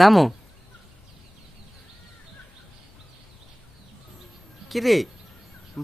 নামো। কিরে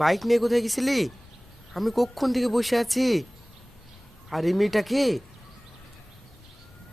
বাইক নিয়ে কোথায় গেছিলি? আমি কখন থেকে বসে আছি? আর এই মেয়েটা কে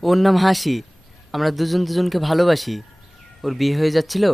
ওর নাম হাসি। আমরা দুজন দুজনকে ভালোবাসি। ওর বিয়ে হয়ে যাচ্ছিল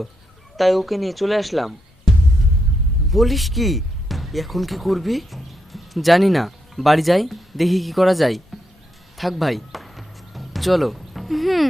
তাই ওকে নিয়ে চলে আসলাম। বলিস কি এখন কি করবি? জানি না বাড়ি যাই দেখি কি করা যায়। থাক ভাই চলো। হুম।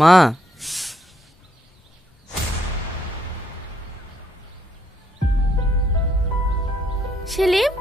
মা। সেলিম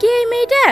কে এই মেয়েটা?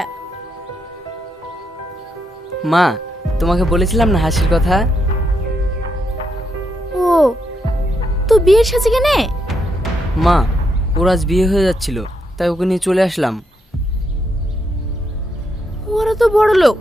মা তোমাকে বলেছিলাম না হাসির কথা? ও তো বিয়ের সাজে কেনে? মা ওর আজ বিয়ে হয়ে যাচ্ছিল তাই ওকে নিয়ে চলে আসলাম। ওরা তো বড় লোক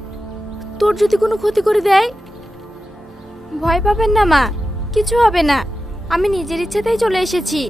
তোর যদি কোনো ক্ষতি করে দেয় ভয় পাবেন না মা। কিছু হবে না। আমি নিজের ইচ্ছাতেই চলে এসেছি।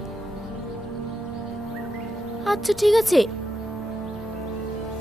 আচ্ছা ঠিক আছে।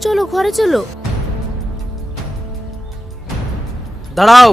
চলো ঘরে চলো। দাঁড়াও।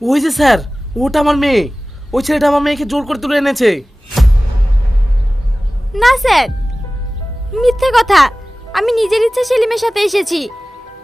ওই যে স্যার ওটা আমার মেয়ে। ওই ছেলেটা আমার মেয়েকে জোর করে তুলে এনেছে। না, স্যার। মিথ্যে কথা। আমি নিজের ইচ্ছা সেলিমের সাথে এসেছি।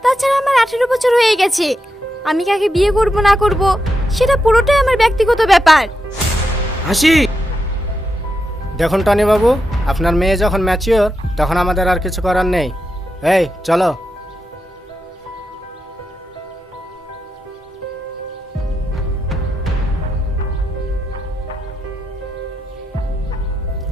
তাছাড়া আমার আঠেরো বছর হয়ে গেছে। আমি কাকে বিয়ে করব, না করব, সেটা পুরোটাই আমার ব্যক্তিগত ব্যাপার। হাসি! দেখুন টনি বাবু আপনার মেয়ে যখন ম্যাচিওর তখন আমাদের আর কিছু করার নেই। এই, চলো।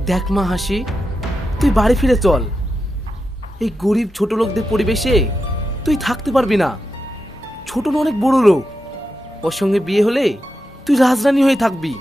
দেখ মা হাসি তুই বাড়ি ফিরে চল। এই গরিব ছোট লোকদের পরিবেশে তুই থাকতে পারবি না। ছোট না অনেক বড় লোক। ওর সঙ্গে বিয়ে হলে তুই রাজরানী হয়ে থাকবি।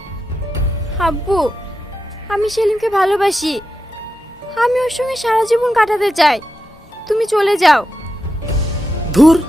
আব্বু আমি সেলিমকে ভালোবাসি। আমি ওর সঙ্গে সারা জীবন কাটাতে চাই। তুমি চলে যাও। ধুর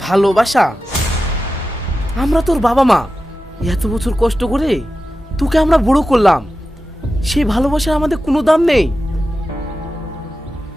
ভালোবাসা। আমরা তোর বাবা মা। এত বছর কষ্ট করে তোকে আমরা বড় করলাম। সেই ভালোবাসার আমাদের কোনো দাম নেই।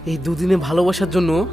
এই দুদিনে ভালোবাসার জন্য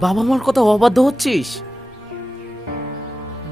বাবা মার কথা অবাধ্য হচ্ছিস?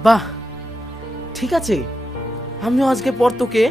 বাহ ঠিক আছে। আমিও আজকে পর তোকে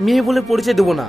মেয়ে বলে পরিচয় দেবো না।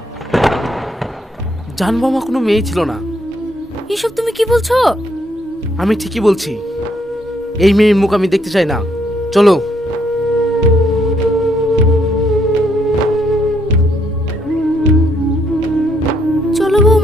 জানব আমার কোনো মেয়ে ছিল না। এসব তুমি কি বলছো? আমি ঠিকই বলছি। এই মেয়ের মুখ আমি দেখতে চাই না। চলো।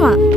চলো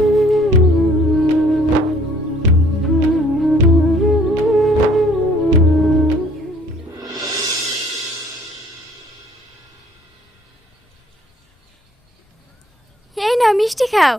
এই না মিষ্টি খাও।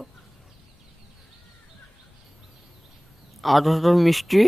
আঠারোটার মিষ্টি?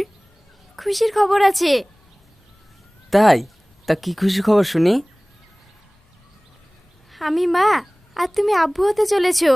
খুশির খবর আছে। তাই? তা কি খুশি খবর শুনি? আমি মা আর তুমি আব্বু হতে চলেছো।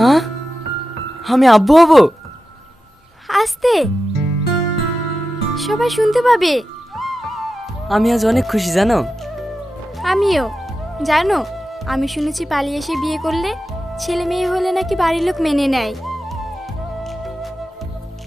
হ্যাঁ? আমি আব্বু হব। আসতে। সবাই শুনতে পাবে। আমি আজ অনেক খুশি জানো? আমিও। জানো আমি শুনেছি পালিয়ে এসে বিয়ে করলে ছেলে মেয়ে হলে নাকি বাড়ির লোক মেনে নেয়।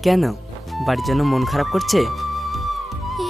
কেন? বাড়ির জন্য মন খারাপ করছে?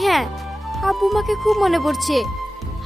হ্যাঁ আব্বু মাকে খুব মনে পড়ছে।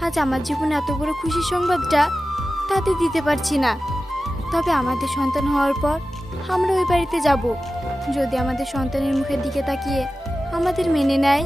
আজ আমার জীবনে এত বড় খুশির সংবাদটা তাতে দিতে পারছি না। তবে আমাদের সন্তান হওয়ার পর আমরা ওই বাড়িতে যাব। যদি আমাদের সন্তানের মুখের দিকে তাকিয়ে আমাদের মেনে নেয়।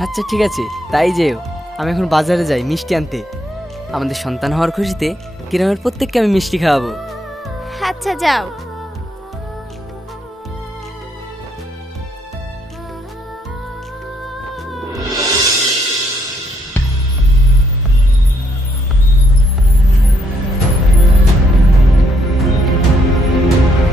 আচ্ছা ঠিক আছে তাই যেও। আমি এখন বাজারে যাই মিষ্টি আনতে। আমাদের সন্তান হওয়ার খুশিতে গ্রামের প্রত্যেককে আমি মিষ্টি খাওয়াবো। আচ্ছা যাও।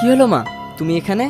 কি হলো মা? তুমি এখানে?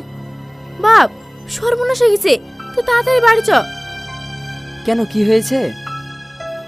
বাপ সর্বনাশ হয়ে গেছে। তুই তাড়াতাড়ি বাড়ি চ কেন কি হয়েছে?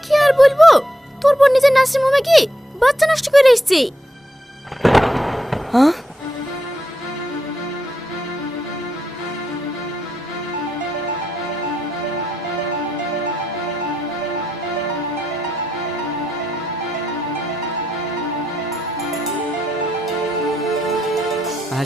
কি আর বলব? তোর বোন নিজের নার্সিং হোমে কি বাচ্চা নষ্ট করে এসেছি। হ্যাঁ?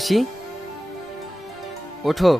হাসি ওঠো।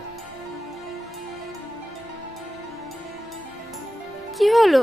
কি হলো?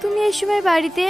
তুমি এই সময় বাড়িতে?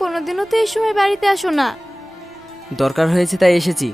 কোনোদিনও তো এই সময় বাড়িতে আসো না। দরকার হয়েছে তাই এসেছি।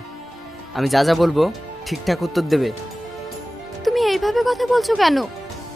আমি যা যা বলব ঠিকঠাক উত্তর দেবে। তুমি এইভাবে কথা বলছো কেন?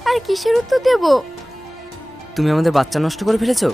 আর কিসের উত্তর দেব? তুমি আমাদের বাচ্চা নষ্ট করে ফেলেছো?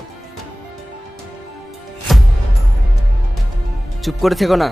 চুপ করে থেকো না।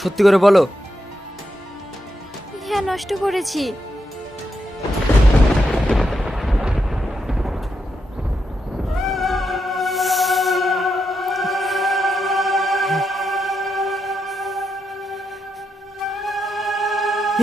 সত্যি করে বলো। হ্যাঁ নষ্ট করেছি।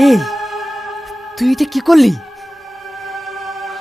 এই তুই এটা কি করলি?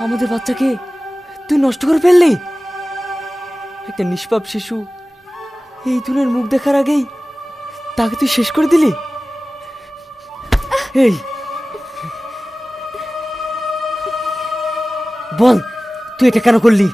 আমাদের বাচ্চাকে তুই নষ্ট করে ফেললি? একটা নিষ্পাপ শিশু এই তুলের মুখ দেখার আগেই তাকে তুই শেষ করে দিলি? এই। বল তুই এটা কেন করলি?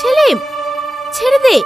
সেলিম ছেড়ে দে।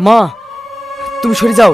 মা তুমি সরে যাও।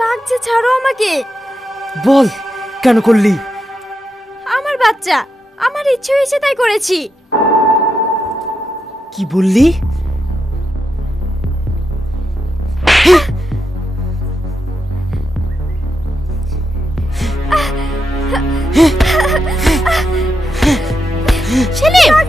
লাগছে ছাড়ো আমাকে। বল কেন করলি? আমার বাচ্চা আমার ইচ্ছে হয়েছে তাই করেছি। কি বললি?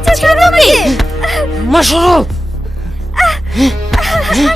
সেলিম ছেড়ে দে। মা সরো।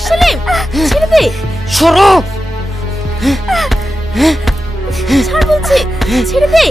সেলিম ছেড়ে দে। সরো। ছাড় বলছি ছেড়ে দে।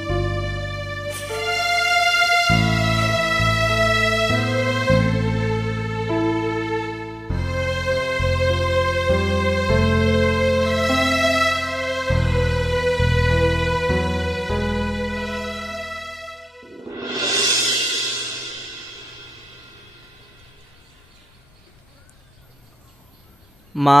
মা।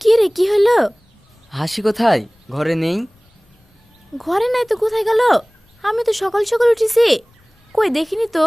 কি রে কি হলো? হাসি কোথায়? ঘরে নেই? ঘরে নাই তো কোথায় গেল? আমি তো সকাল সকাল উঠেছি। কই দেখিনি তো।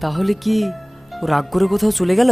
তাহলে কি ও রাগ করে কোথাও চলে গেল?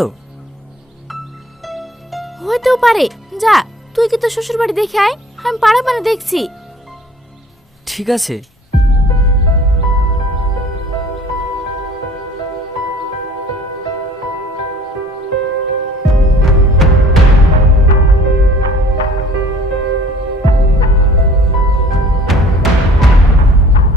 হইতেও পারে। যা তুই কি তোর শ্বশুর বাড়ি দেখে আয়। আমি পাড়া পাড়া দেখছি। ঠিক আছে।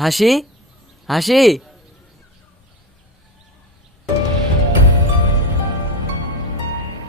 হাসি? হাসি?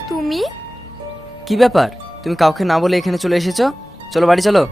তুমি? কি ব্যাপার? তুমি কাউকে না বলে এখানে চলে এসেছ? চলো বাড়ি চলো।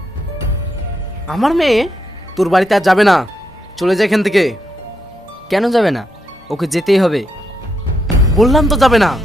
আমার মেয়ে? তোর বাড়িতে আর যাবে না। চলে যায় এখান থেকে। কেন যাবে না? ওকে যেতেই হবে। বললাম তো যাবে না।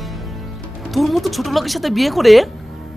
তোর মতো ছোট লোকের সাথে বিয়ে করে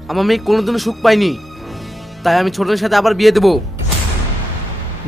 আমার মেয়ে কোনোদিনও সুখ পায়নি। তাই আমি ছোটদের সাথে আবার বিয়ে দেবো।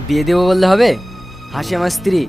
বিয়ে দেবো বললে হবে? হাসি আমার স্ত্রী।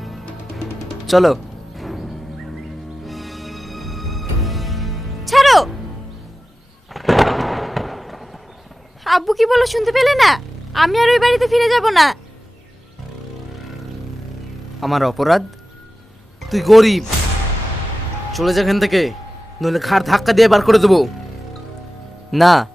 চলো। ছাড়ো! আব্বু কি বলো শুনতে পেলে না? আমি আর ওই বাড়িতে ফিরে যাব না। আমার অপরাধ? তুই গরিব। চলে যা এখান থেকে নইলে ঘাড় ধাক্কা দিয়ে বার করে দেবো। না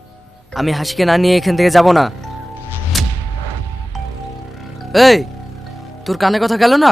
আমি হাসিকে না নিয়ে এখান থেকে যাব না। এই, তোর কানে কথা গেল না?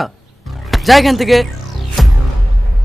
যা এখান থেকে।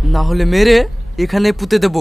না হলে মেরে এখানে পুঁতে দেব।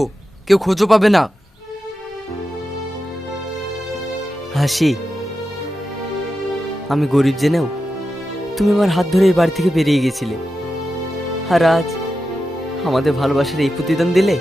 কেউ খোঁজও পাবে না। হাসি, আমি গরিব জেনেও তুমি আমার হাত ধরে এই বাড়ি থেকে বেরিয়ে গেছিলে। আর আজ আমাদের ভালোবাসার এই প্রতিদান দিলে?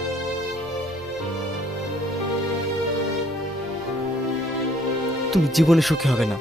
তুমি জীবনে সুখী হবে না।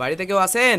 বাড়িতে কেউ আছেন?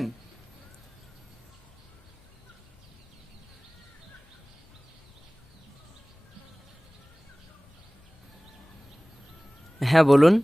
হ্যাঁ বলুন।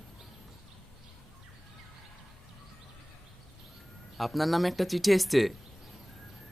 আপনার নামে একটা চিঠি এসছে।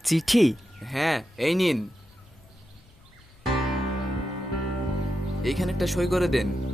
চিঠি? হ্যাঁ এই নিন। এইখানে একটা সই করে দেন।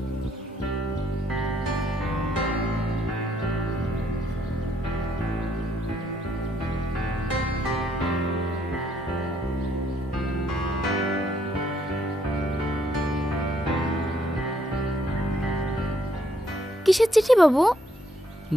কিসের চিঠি বাবু?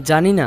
জানি না।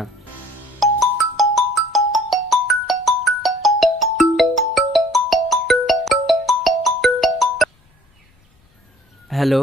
হ্যালো।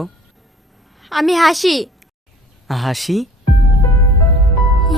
আমি হাসি। হাসি?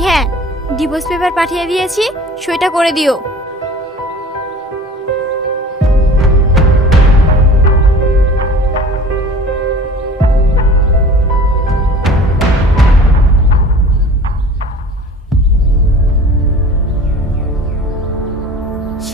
হ্যাঁ ডিভোর্স পেপার পাঠিয়ে দিয়েছি সইটা করে দিও।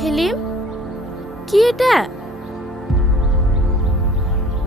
সেলিম কি এটা?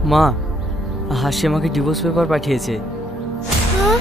মা হাসি আমাকে ডিভোর্স পেপার পাঠিয়েছে। হ্যাঁ?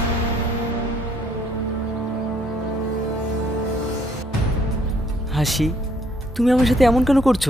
হাসি তুমি আমার সাথে এমন কেন করছ?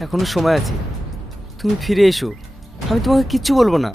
এখনও সময় আছে। তুমি ফিরে এসো। আমি তোমাকে কিচ্ছু বলব না।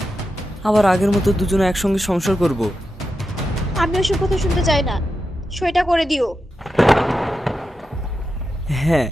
আবার আগের মতো দুজনে একসঙ্গে সংসার করব। আমি ওসব কথা শুনতে চাই না। সইটা করে দিও। হ্যাঁ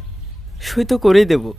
সই তো করেই দেব।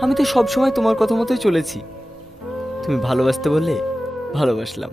আমি তো সব সময় তোমার কথা মতোই চলেছি। তুমি ভালোবাসতে বললে ভালোবাসলাম।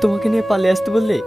তোমাকে নিয়ে পালে আসতে বললে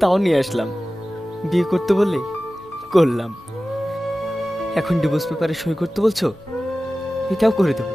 তাও নিয়ে আসলাম। বিয়ে করতে বললে করলাম। এখন ডিভোর্স পেপারে সই করতে বলছো? এটাও করে দেবো।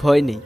ভয় নেই।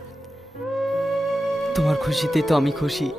তোমার খুশিতে তো আমি খুশি।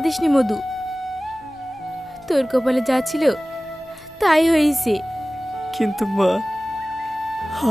কাঁদিসনি মধু তোর কপালে যা ছিল তাই হয়েছে। কিন্তু মা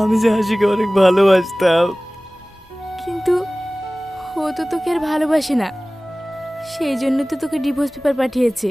আমি যে হাসিকে অনেক ভালোবাসতাম। কিন্তু ও তো তোকে আর ভালোবাসে না। সেই জন্য তো তোকে ডিভোর্স পেপার পাঠিয়েছে।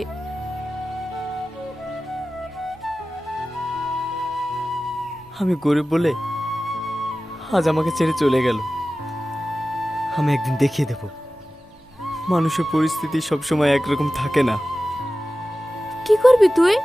আমি গরিব বলে আজ আমাকে ছেড়ে চলে গেল। আমি একদিন দেখিয়ে দেব। মানুষের পরিস্থিতি সবসময় একরকম থাকে না। কি করবি তুই?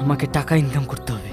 আমাকে টাকা ইনকাম করতে হবে।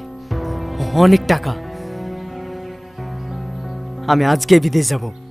অনেক টাকা। আমি আজকে বিদেশ যাব।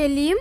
সেলিম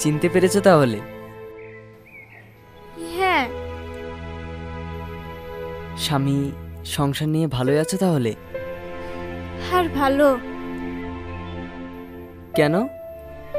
চিনতে পেরেছ তাহলে? হ্যাঁ। স্বামী সংসার নিয়ে ভালোই আছো তাহলে? আর ভালো। কেন?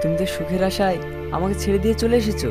তুমি তো সুখের আশায় আমাকে ছেড়ে দিয়ে চলে এসেছ।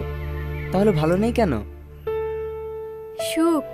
তাহলে ভালো নেই কেন? সুখ?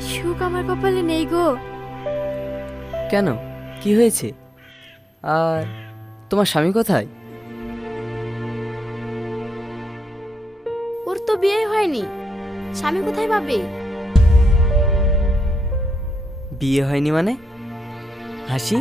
সুখ আমার কপালে নেই গো। কেন? কি হয়েছে? আর তোমার স্বামী কোথায়? হয়নি স্বামী কোথায় পাবে? বিয়ে হয়নি মানে? হাসি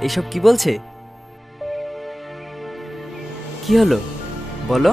এসব কি বলছে? কি হলো? বলো।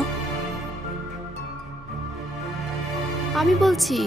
আমি বলছি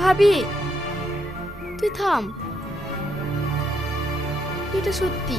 ভাবি তুই থাম। এটা সত্যি।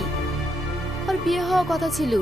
ওর বিয়ে হওয়া কথা ছিল।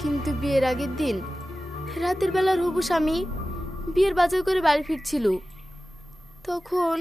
কিন্তু বিয়ের আগের দিন রাতের বেলার হবু স্বামী বিয়ের বাজার করে বাড়ি ফিরছিল। তখন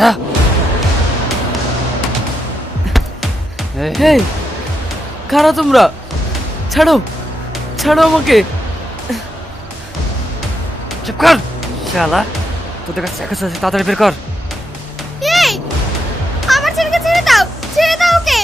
বেড়া এই। কারা তোমরা? ছাড়ো ছাড়ো আমাকে। চুপ কর। শালা তোদের কাছে কাছে আছে তাড়াতাড়ি বের কর। এই আমার ছেলেকে ছেড়ে দাও ছেড়ে দাও ওকে।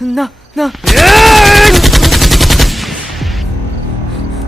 না না।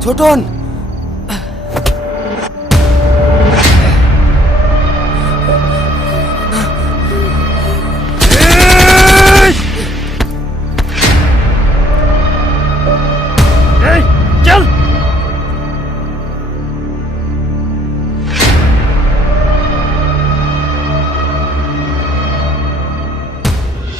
ছোটন!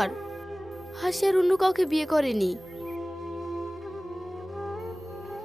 পর হাসি আর অন্য কাউকে বিয়ে করেনি।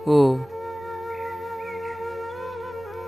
ও।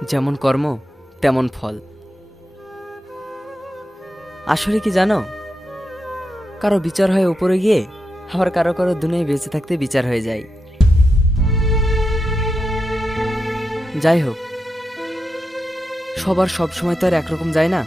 যেমন কর্ম, তেমন ফল। আসলে কি জানো? কারও বিচার হয় উপরে গিয়ে আবার কারও কারও দুনিয়ায় বেঁচে থাকতে বিচার হয়ে যায়। যাই হোক, সবার সব সময় তো আর একরকম যায় না।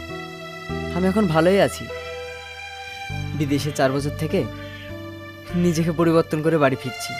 আমি এখন ভালোই আছি। বিদেশে চার বছর থেকে নিজেকে পরিবর্তন করে বাড়ি ফিরছি।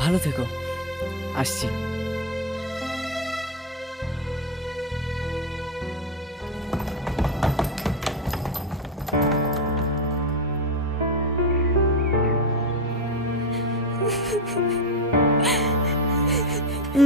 ভালো থেকো। আসছি।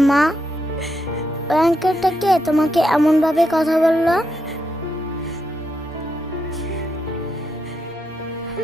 মা ওই আঙ্কেলটা কে? তোমাকে এমন ভাবে কথা বলল?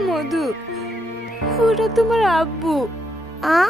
মধু ওটা তোমার আব্বু। আ?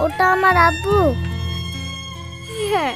ওটা আমার আব্বু? হ্যাঁ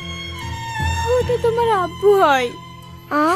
ওটা তোমার আব্বু হয়। আ?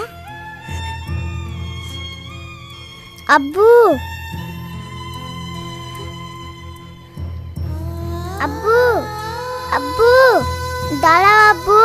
আব্বু? দাঁড়াও আব্বু।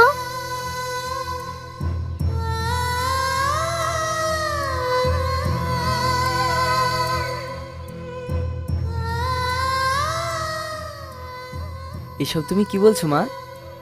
এসব তুমি কি বলছো মা?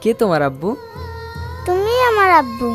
কে তোমার আব্বু? তুমি আমার আব্বু।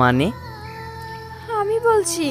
মানে? আমি বলছি।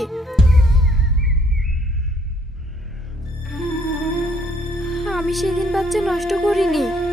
আমি সেদিন বাচ্চা নষ্ট করিনি।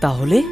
তাহলে?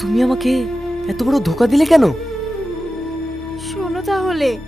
তুমি আমাকে এত বড় ধোকা দিলে কেন? শোনো তাহলে।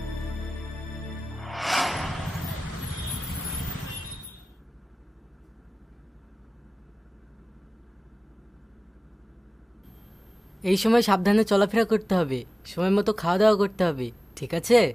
এই সময় সাবধানে চলাফেরা করতে হবে। সময় মতো খাওয়া দাওয়া করতে হবে। ঠিক আছে?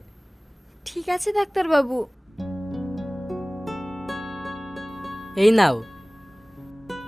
ঠিক আছে ডাক্তারবাবু। এই নাও।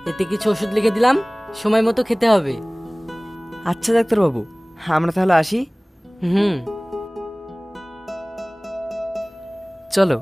এতে কিছু ওষুধ লিখে দিলাম সময় মতো খেতে হবে। আচ্ছা ডাক্তারবাবু আমরা তাহলে আসি। হুম। চলো।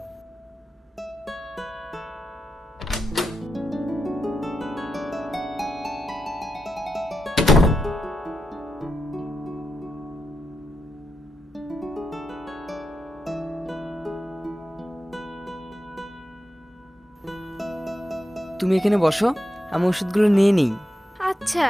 তুমি এখানে বসো। আমি ওষুধগুলো নিয়ে নিই। আচ্ছা।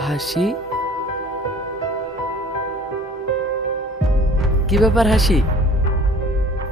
হাসি? কি ব্যাপার হাসি?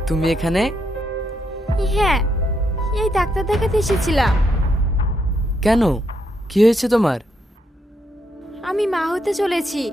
তুমি এখানে? হ্যাঁ। এই ডাক্তার দেখাতে এসেছিলাম। কেন? কি হয়েছে তোমার? আমি মা হতে চলেছি।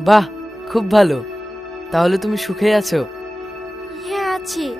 বাহ খুব ভালো। তাহলে তুমি সুখে আছো? হ্যাঁ আছি।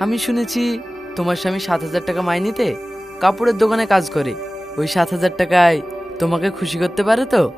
আমি শুনেছি তোমার স্বামী সাত হাজার টাকা মাইনিতে কাপড়ের দোকানে কাজ করে। ওই সাত হাজার টাকায় তোমাকে খুশি করতে পারে তো?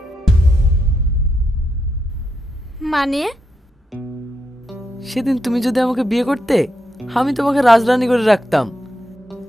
মানে? সেদিন তুমি যদি আমাকে বিয়ে করতে আমি তোমাকে রাজরানী করে রাখতাম।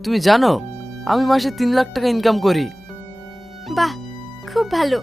তুমি জানো আমি মাসে তিন লাখ টাকা ইনকাম করি। বাহ খুব ভালো।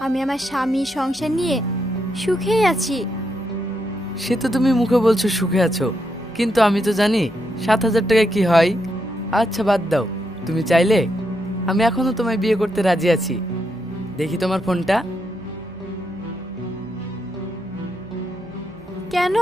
আমি আমার স্বামী সংসার নিয়ে সুখেই আছি। সে তো তুমি মুখে বলছো সুখে আছো কিন্তু আমি তো জানি সাত হাজার টাকায় কি হয়। আচ্ছা বাদ দাও। তুমি চাইলে আমি এখনও তোমায় বিয়ে করতে রাজি আছি। দেখি তোমার ফোনটা। কেন?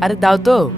আরে দাও তো।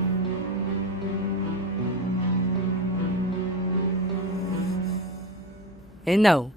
এই নাও।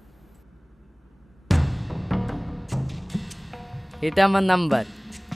এটা আমার নাম্বার।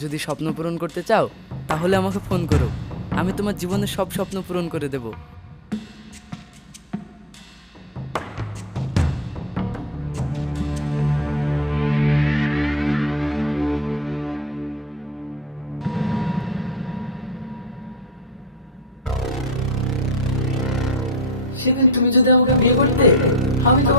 যদি স্বপ্ন পূরণ করতে চাও, তাহলে আমাকে ফোন করো। আমি তোমার জীবনের সব স্বপ্ন পূরণ করে দেব।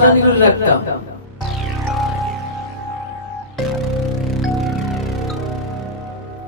রাখতাম।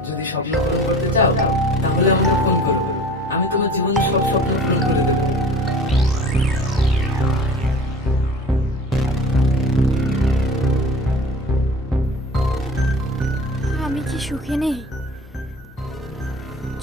যদি স্বপ্ন পূরণ করতে চাও, তাহলে আমাকে ফোন করো। আমি তোমার জীবনের সব স্বপ্ন পূরণ করে দেবো। আমি কি সুখে নেই?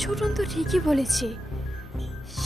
ছোটন তো ঠিকই বলেছে,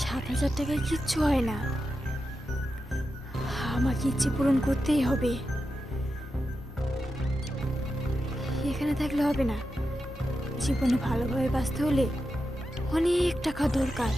সাত হাজার টাকায় কিচ্ছু হয় না। আমাকে ইচ্ছে পূরণ করতেই হবে। এখানে থাকলে হবে না। জীবনে ভালোভাবে বাঁচতে হলে অনেক টাকা দরকার।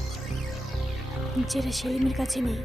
যেটা সেলিমের কাছে নেই,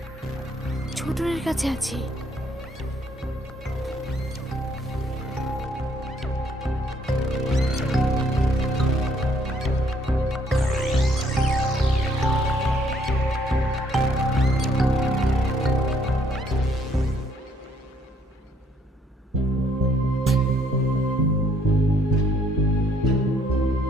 ছোটনের কাছে আছে।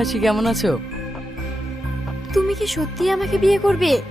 হাসি কেমন আছো? তুমি কি সত্যি আমাকে বিয়ে করবে?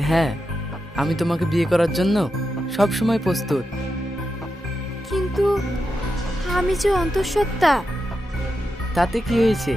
হ্যাঁ আমি তোমাকে বিয়ে করার জন্য সব সময় প্রস্তুত। কিন্তু আমি যে অন্তঃসত্ত্বা। তাতে কি হয়েছে?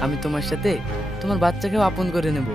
আমি তোমার সাথে তোমার বাচ্চাকেও আপন করে নেব।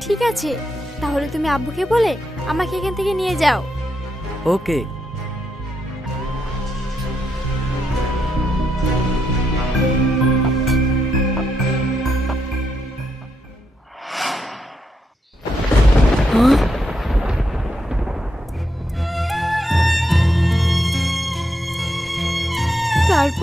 ঠিক আছে তাহলে তুমি আব্বুকে বলে আমাকে এখান থেকে নিয়ে যাও। ওকে।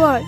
তারপর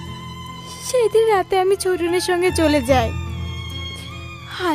সেদিন রাতে আমি ছোটনের সঙ্গে চলে যাই।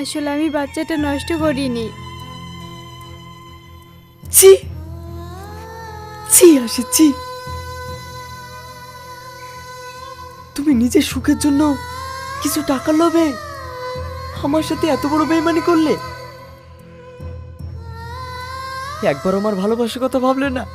আসলে আমি বাচ্চাটা নষ্ট করিনি। তুমি নিজের সুখের জন্য কিছু টাকা লোভে আমার সাথে এত বড় বেইমানি করলে? একবার আমার ভালোবাসার কথা ভাবলে না?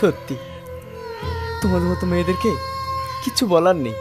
সত্যি। তোমাদের মতো মেয়েদেরকে কিছু বলার নেই।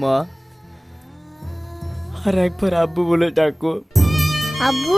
মা আর একবার আব্বু বলে ডাকো। আব্বু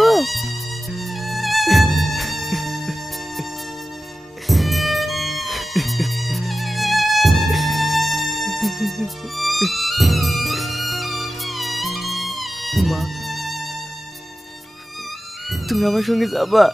তুমি আমার সঙ্গে যাবা।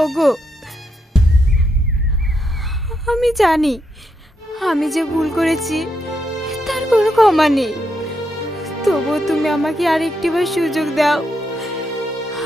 ওগো আমি জানি আমি যে ভুল করেছি তার কোনো ক্ষমা নেই। তবুও তুমি আমাকে আর আরেকটিবার সুযোগ দাও।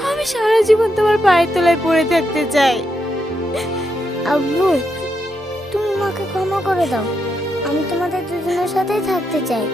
আমি সারা জীবন তোমার পায়ের তলায় পড়ে থাকতে চাই। আব্বু তুমি মাকে ক্ষমা করে দাও। আমি তোমাদের দুজনের সাথেই থাকতে চাই।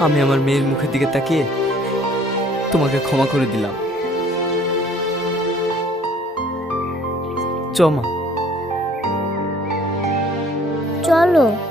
আমি আমার মেয়ের মুখের দিকে তাকিয়ে তোমাকে ক্ষমা করে দিলাম। চমা চলো।